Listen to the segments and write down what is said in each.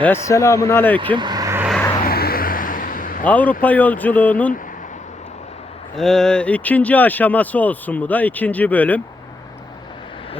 Esselamun Aleyküm. Avrupa yolculuğunun e, ikinci aşaması olsun bu da. ikinci bölüm.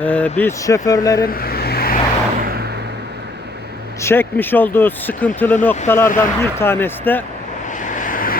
E, biz şoförlerin çekmiş olduğu sıkıntılı noktalardan bir tanesi de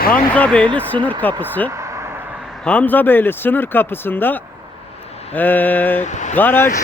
Hamza Beyli sınır kapısı. Hamza Beyli sınır kapısında e, garaj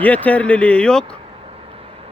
yeterliliği yok.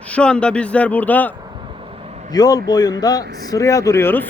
Şu anda bizler burada yol boyunda sıraya duruyoruz.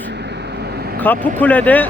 Kapıkule'de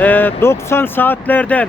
e, 90 saatlerden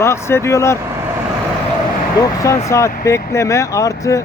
bahsediyorlar. 90 saat bekleme artı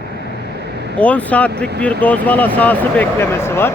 10 saatlik bir dozvala sahası beklemesi var.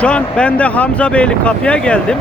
Şu an ben de Hamza Beyli kapıya geldim.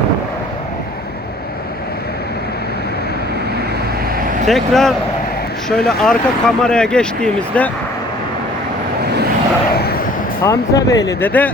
Tekrar şöyle arka kameraya geçtiğimizde Hamza Beyli'de de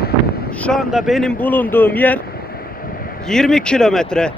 şu anda benim bulunduğum yer 20 kilometre.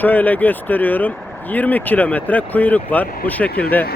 Şöyle gösteriyorum. 20 kilometre kuyruk var. Bu şekilde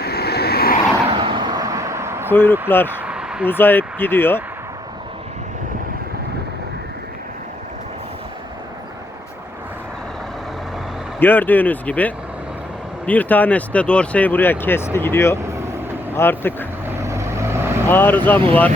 kuyruklar uzayıp gidiyor. Gördüğünüz gibi bir tanesi de dorseyi buraya kesti gidiyor. Artık arıza mı var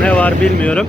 ne var bilmiyorum.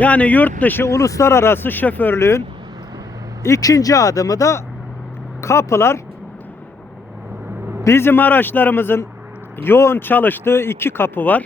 Yani yurt dışı uluslararası şoförlüğün ikinci adımı da kapılar. Bizim araçlarımızın yoğun çalıştığı iki kapı var.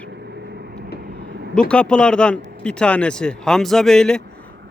Bu kapılardan bir tanesi Hamza Beyli.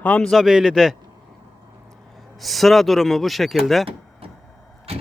Hamza Beyli de sıra durumu bu şekilde. 32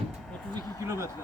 kilometre.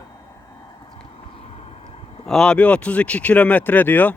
Abi 32 kilometre diyor.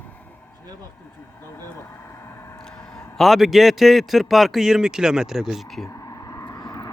Şeye baktım çünkü dalgaya baktım. Abi GT tır parkı 20 kilometre gözüküyor.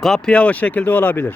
Kapıya o şekilde olabilir.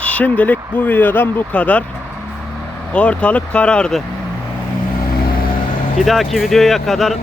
Şimdilik bu videodan bu kadar. Ortalık karardı. Bir dahaki videoya kadar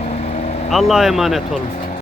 Allah'a emanet olun.